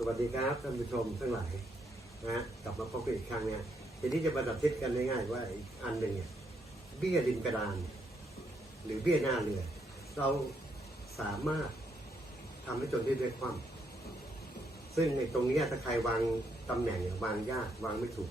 สวัสดีครับท่านผู้ชมทั้งหลายนะฮะกลับมาพบกันอีกครั้งเนี่ยทีนี้จะมาดับทิศกันง่ายๆว่าอีกอันหนึ่งเนี่ยเบี้ยริมกระดาน หรือเบี้ยหน้าเรือ เราสามารถทำให้จนได้ด้วยความ ซึ่งในตรงนี้ถ้าใครวางตำแหน่งเนี่ยวางยากวางไม่ถูก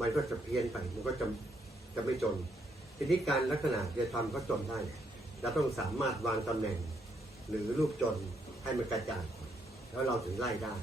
มันก็จะเพี้ยนไปมันก็จะจะไม่จน ทีนี้การลักษณะจะทำก็จนได้เราต้องสามารถวางตำแหน่ง หรือรูปจนให้มันกระจ่าง แล้วเราถึงไล่ได้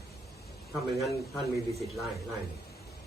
ถ้าไม่งั้นท่านไม่มีสิทธิ์ไล่ไล่เลย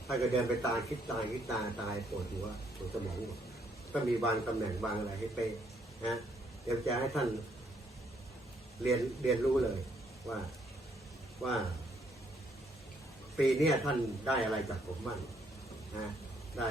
ถ้าก็เดินไปตายคิดตายคิดตายตายปวดหัวปวดสมองหมดก็มีวางตำแหน่งวางอะไรให้เป๊ะนะเดี๋ยวจะให้ท่านเรียนเรียนรู้เลยว่าว่า ปีนี้ท่านได้อะไรจากผมบ้างนะได้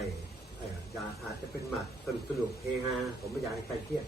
เอ่อจะอาจจะเป็นหมัดสนุกสนุกเฮฮาผมไม่อยากให้ใครเครียด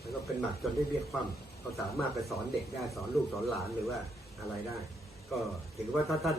แล้วก็เป็นหมักจนได้เรียกความก็สามารถไปสอนเด็กได้สอนลูกสอนหลานหรือว่า อะไรได้ ก็ถือว่าถ้าท่าน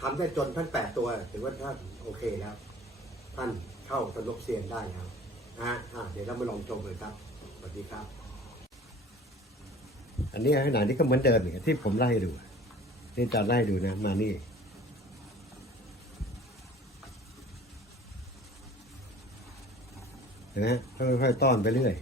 ทำได้จนท่านแปดตัว ถือว่าท่านโอเคแล้ว ท่านเข้าสนุกเซียนได้แล้วนะฮะเดี๋ยวเรามาลองชมเลยครับสวัสดีครับ อันนี้ขนาดนี้ก็เหมือนเดิมอย่างที่ผมไล่ดูนี่จะไล่ดูนะมานี่เห็นไหมค่อยๆต้อนไปเรื่อย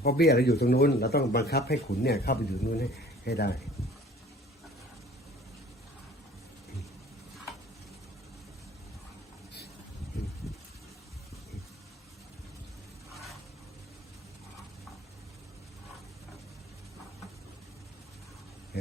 เพราะเบี้ยเราอยู่ตรงนู้น เราต้องบังคับให้ขุนเนี่ยเข้าไปอยู่นู้นให้ให้ได้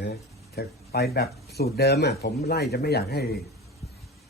นไหมจะไปแบบสูตรเดิมอะ ผมไล่จะไม่อยากให้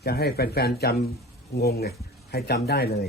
จะให้แฟนๆจำงงไงให้จำได้เลย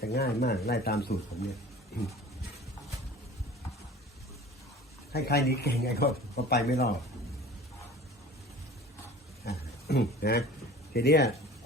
จะง่ายมากไล่ตามสูตรผมเนี่ย ให้ใครนี้เก่งไงก็ก็ไปไม่รอดอะนะทีนี้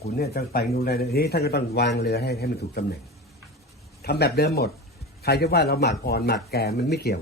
ขุนเนี่ยต้องไปนู่นเลยทีนี้ท่านก็ต้องวางเรือให้ให้มันถูกตำแหน่งทำแบบเดิมหมด ใครจะว่าเราหมักอ่อนหมักแก่มันไม่เกี่ยว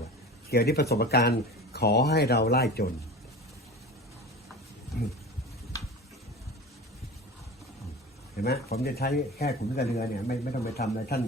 เกี่ยวที่ประสบการณ์ขอให้เราไล่จนเห็นไหมผมจะใช้แค่ขุนกับเรือเนี่ย ไม่ไม่ต้องไปทำอะไรท่าน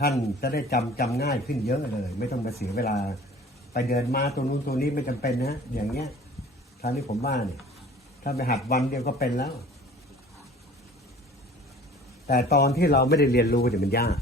ท่านจะได้จำจำง่ายขึ้นเยอะเลย ไม่ต้องมาเสียเวลา ไปเดินมาตรงนู้นตรงนี้ไม่จำเป็นนะอย่างเงี้ยท่านที่ผมว่าเนี่ยถ้าไปหัดวันเดียวก็เป็นแล้ว แต่ตอนที่เราไม่ได้เรียนรู้เนี่ยมันยาก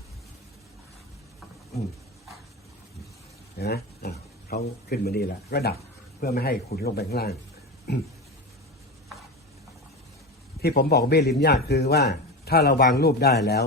เห็นไหมอะเขาขึ้นมานี่แล้วก็ดับเพื่อไม่ให้ขุนลงไปข้างล่าง ที่ผมบอกเบี้ยริมยากคือว่า ถ้าเราวางรูปได้แล้ว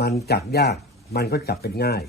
มันจับยาก มันก็จับเป็นง่าย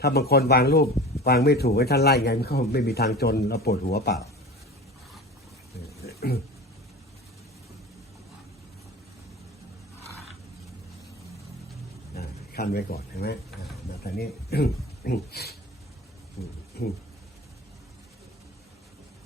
ถ้าบางคนวางรูปวางไม่ถูกให้ท่านไล่ไงมันก็ไม่มีทางจนเราปวดหัวเปล่า ขั้นไว้ก่อนใช่ไหมอ่าตอนนี้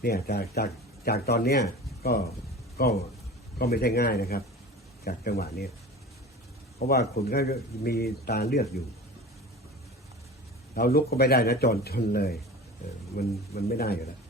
เนี่ยจากจากจากตอนเนี้ยก็ก็ก็ไม่ใช่ง่ายนะครับ จากจังหวะเนี้ย เพราะว่าคุณก็มีตาเลือดอยู่ เราลุกก็ไม่ได้นะจอนชนเลยมันมันไม่ได้อยู่แล้ว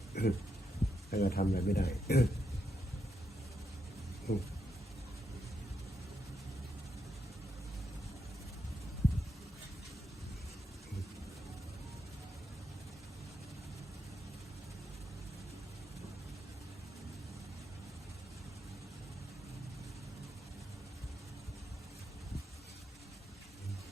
ถ้าเราทำอะไรไม่ได้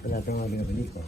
เวลาต้องเอาเรือไปนี่ก่อน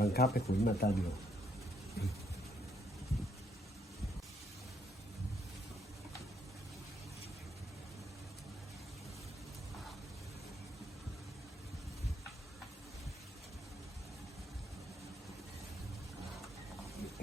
บังคับให้ขุนมาตาเดียว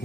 อั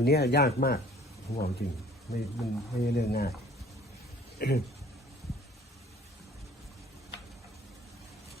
นนี้ยากมากผมบอกจริงไม่มันไม่ใช่เรื่องง่าย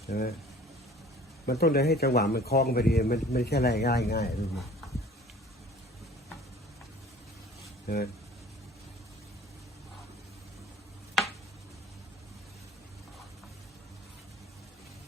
ใช่ไหมมันต้องได้ให้จังหวะมันคล้องพอดี มันไม่ใช่อะไรง่ายง่ายๆรู้ไหม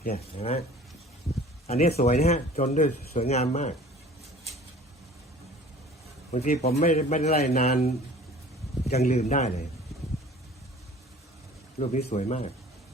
เนี่ยเห็นไหมอันนี้สวยนะฮะ จนด้วยสวยงามมากบางทีผมไม่ไม่ได้ไล่นานยังลืมได้เลย รูปนี้สวยมาก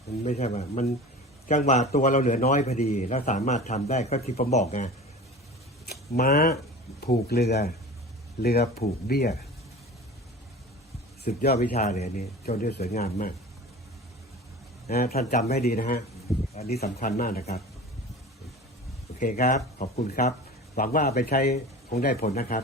มันไม่ใช่ว่ามันจังหวะตัวเราเหลือน้อยพอดี แล้วสามารถทำได้ก็ที่ผมบอกไงม้าผูกเรือ เรือผูกเบี้ย สุดยอดวิชาเลยอันนี้จนได้สวยงามมากนะท่านจำให้ดีนะฮะ อันนี้สำคัญมากนะครับ โอเคครับ ขอบคุณครับ หวังว่าไปใช้คงได้ผลนะครับ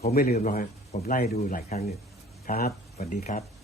ผมไม่ลืมหรอกฮะผมไล่ดูหลายครั้งเนี่ยครับสวัสดีครับ